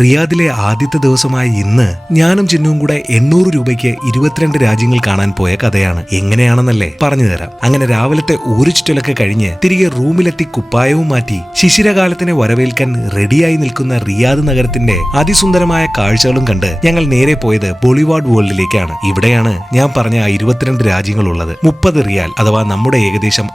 റിയാദിലെ ആദ്യത്തെ ദിവസമായ ഇന്ന് ഞാനും ചിന്നുവും കൂടെ എണ്ണൂറ് രൂപയ്ക്ക് ഇരുപത്തിരണ്ട് രാജ്യങ്ങൾ കാണാൻ പോയ കഥയാണ് എങ്ങനെയാണെന്നല്ലേ പറഞ്ഞു തരാം. അങ്ങനെ രാവിലത്തെ ഒരു ചുറ്റലൊക്കെ കഴിഞ്ഞ് തിരികെ റൂമിലെത്തി കുപ്പായവും മാറ്റി ശിശിരകാലത്തിനെ വരവേൽക്കാൻ റെഡിയായി നിൽക്കുന്ന റിയാദ് നഗരത്തിന്റെ അതിസുന്ദരമായ കാഴ്ചകളും കണ്ട് ഞങ്ങൾ നേരെ പോയത് ബോളിവുഡ് വേൾഡിലേക്കാണ്. ഇവിടെയാണ് ഞാൻ പറഞ്ഞ ആ ഇരുപത്തിരണ്ട് രാജ്യങ്ങളുള്ളത്. മുപ്പത് റിയാൽ അഥവാ നമ്മുടെ ഏകദേശം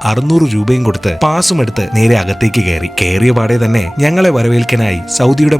അറുന്നൂറ് രൂപയും കൊടുത്ത് പാസും എടുത്ത് നേരെ അകത്തേക്ക് കയറി. കയറിയ പാടെ തന്നെ ഞങ്ങളെ വരവേൽക്കാനായി സൗദിയുടെ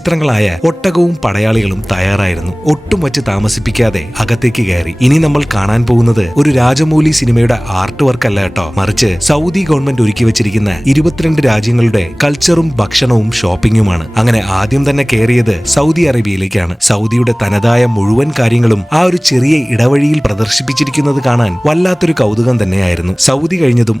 മുഖചിത്രങ്ങളായ ഒട്ടകവും പടയാളികളും തയ്യാറായിരുന്നു. ഒട്ടും വച്ച് താമസിപ്പിക്കാതെ അകത്തേക്ക് കയറി. ഇനി നമ്മൾ കാണാൻ പോകുന്നത് ഒരു രാജമൗലി സിനിമയുടെ ആർട്ട് വർക്ക് അല്ല കേട്ടോ. മറിച്ച് സൗദി ഗവൺമെന്റ് ഒരുക്കി വെച്ചിരിക്കുന്ന ഇരുപത്തിരണ്ട് രാജ്യങ്ങളുടെ കൾച്ചറും ഭക്ഷണവും ഷോപ്പിംഗുമാണ് അങ്ങനെ ആദ്യം തന്നെ കയറിയത് സൗദി അറേബ്യയിലേക്കാണ്. സൗദിയുടെ തനതായ മുഴുവൻ കാര്യങ്ങളും ആ ഒരു ചെറിയ ഇടവഴിയിൽ പ്രദർശിപ്പിച്ചിരിക്കുന്നത് കാണാൻ വല്ലാത്തൊരു കൗതുകം തന്നെയായിരുന്നു. സൗദി കഴിഞ്ഞതും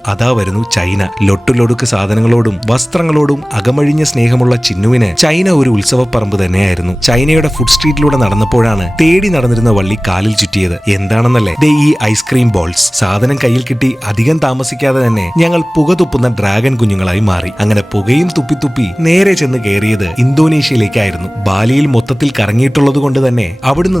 അതാ വരുന്നു ചൈന. ലൊട്ടുലൊടുക്ക് സാധനങ്ങളോടും വസ്ത്രങ്ങളോടും അകമഴിഞ്ഞ സ്നേഹമുള്ള ചിന്നുവിന് ചൈന ഒരു ഉത്സവപ്പറമ്പ് തന്നെയായിരുന്നു. ചൈനയുടെ ഫുഡ് സ്ട്രീറ്റിലൂടെ നടന്നപ്പോഴാണ് തേടി നടന്നിരുന്ന വള്ളി കാലിൽ ചുറ്റിയത്. എന്താണെന്നല്ലേ? ദേ ഈ ഐസ്ക്രീം ബോൾസ് സാധനം കയ്യിൽ കിട്ടി അധികം താമസിക്കാതെ തന്നെ ഞങ്ങൾ പുക തുപ്പുന്ന ഡ്രാഗൺ കുഞ്ഞുങ്ങളായി മാറി. അങ്ങനെ പുകയും തുപ്പി തുപ്പി നേരെ ചെന്ന് കയറിയത് ഇന്തോനേഷ്യയിലേക്കായിരുന്നു. ബാലിയിൽ മൊത്തത്തിൽ കറങ്ങിയിട്ടുള്ളത് കൊണ്ട് തന്നെ അവിടുന്ന്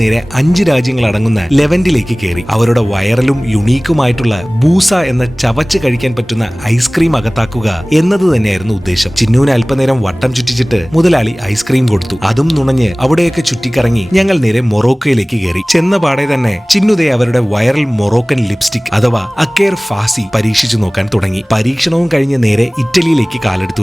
നേരെ അഞ്ച് രാജ്യങ്ങൾ അടങ്ങുന്ന ലെവന്റിലേക്ക് കയറി. അവരുടെ വൈറലും യുണീക്കുമായിട്ടുള്ള ബൂസ എന്ന ചവച്ച് കഴിക്കാൻ പറ്റുന്ന ഐസ്ക്രീം അകത്താക്കുക എന്നത് തന്നെയായിരുന്നു ഉദ്ദേശം. ചിന്നൂന് അല്പനേരം വട്ടം ചുറ്റിച്ചിട്ട് മുതലാളി ഐസ്ക്രീം കൊടുത്തു. അതും നുണഞ്ഞ് അവിടെയൊക്കെ ചുറ്റിക്കറങ്ങി ഞങ്ങൾ നേരെ മൊറോക്കോയിലേക്ക് കയറി. ചെന്ന പാടെ തന്നെ ചിന്നുദേ അവരുടെ വൈറൽ മൊറോക്കൻ ലിപ്സ്റ്റിക് അഥവാ അക്കേർ ഫാസി പരീക്ഷിച്ചു നോക്കാൻ തുടങ്ങി. പരീക്ഷണവും കഴിഞ്ഞ് നേരെ ഇറ്റലിയിലേക്ക് കാലെടുത്തു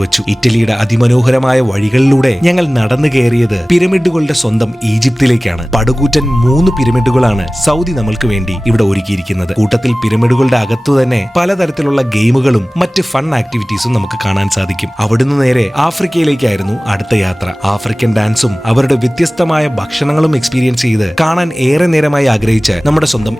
വെച്ചു. ഇറ്റലിയുടെ അതിമനോഹരമായ വഴികളിലൂടെ ഞങ്ങൾ നടന്നു കയറിയത് പിരമിഡുകളുടെ സ്വന്തം ഈജിപ്തിലേക്കാണ്. പടുകൂറ്റൻ മൂന്ന് പിരമിഡുകളാണ് സൗദി നമ്മൾക്ക് വേണ്ടി ഇവിടെ ഒരുക്കിയിരിക്കുന്നത്. കൂട്ടത്തിൽ പിരമിഡുകളുടെ അകത്തു തന്നെ പലതരത്തിലുള്ള ഗെയിമുകളും മറ്റ് ഫൺ ആക്ടിവിറ്റീസും നമുക്ക് കാണാൻ സാധിക്കും. അവിടുന്ന് നേരെ ആഫ്രിക്കയിലേക്കായിരുന്നു അടുത്ത യാത്ര. ആഫ്രിക്കൻ ഡാൻസും അവരുടെ വ്യത്യസ്തമായ ഭക്ഷണങ്ങളും എക്സ്പീരിയൻസ് ചെയ്ത് കാണാൻ ഏറെ നേരമായി ആഗ്രഹിച്ച് നമ്മുടെ സ്വന്തം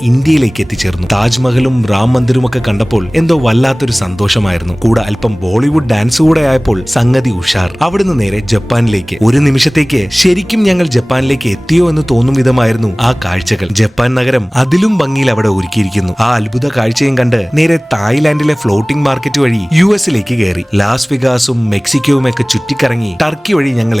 ഇന്ത്യയിലേക്ക് എത്തിച്ചേർന്നു. താജ്മഹലും റാം മന്ദിരും ഒക്കെ കണ്ടപ്പോൾ എന്തോ വല്ലാത്തൊരു സന്തോഷമായിരുന്നു. കൂടെ അല്പം ബോളിവുഡ് ഡാൻസ് കൂടെ ആയപ്പോൾ സംഗതി ഉഷാർ. അവിടുന്ന് നേരെ ജപ്പാനിലേക്ക്. ഒരു നിമിഷത്തേക്ക് ശരിക്കും ഞങ്ങൾ ജപ്പാനിലേക്ക് എത്തിയോ എന്ന് തോന്നും വിധമായിരുന്നു ആ കാഴ്ചകൾ. ജപ്പാൻ നഗരം അതിലും ഭംഗിയിൽ അവിടെ ഒരുക്കിയിരിക്കുന്നു. ആ അത്ഭുത കാഴ്ചയും കണ്ട് നേരെ തായ്ലാന്റിലെ ഫ്ലോട്ടിംഗ് മാർക്കറ്റ് വഴി യു എസിലേക്ക് കയറി. ലാസ് വിഗാസും മെക്സിക്കോയും ഒക്കെ ചുറ്റിക്കറങ്ങി ടർക്കി വഴി ഞങ്ങൾ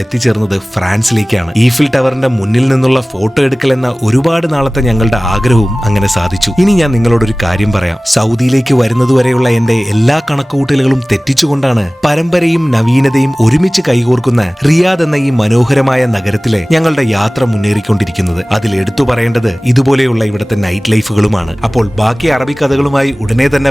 എത്തിച്ചേർന്നത് ഫ്രാൻസിലേക്കാണ്. ഈഫിൽ ടവറിന്റെ മുന്നിൽ നിന്നുള്ള ഫോട്ടോ എടുക്കൽ എന്ന ഒരുപാട് നാളത്തെ ഞങ്ങളുടെ ആഗ്രഹവും അങ്ങനെ സാധിച്ചു. ഇനി ഞാൻ നിങ്ങളോട് ഒരു കാര്യം പറയാം. സൗദിയിലേക്ക് വരുന്നതുവരെയുള്ള എന്റെ എല്ലാ കണക്കുകൂട്ടലുകളും തെറ്റിച്ചുകൊണ്ടാണ് പരമ്പരയും നവീനതയും ഒരുമിച്ച് കൈകോർക്കുന്ന റിയാദ് എന്ന ഈ മനോഹരമായ നഗരത്തിലെ ഞങ്ങളുടെ യാത്ര മുന്നേറിക്കൊണ്ടിരിക്കുന്നത്. അതിൽ എടുത്തു പറയേണ്ടത് ഇതുപോലെയുള്ള ഇവിടുത്തെ നൈറ്റ് ലൈഫുകളുമാണ് അപ്പോൾ ബാക്കി അറബി കഥകളുമായി ഉടനെ തന്നെ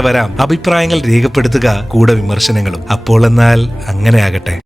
വരാം. അഭിപ്രായങ്ങൾ രേഖപ്പെടുത്തുക കൂടെ വിമർശനങ്ങളും. അപ്പോൾ എന്നാൽ അങ്ങനെ ആകട്ടെ.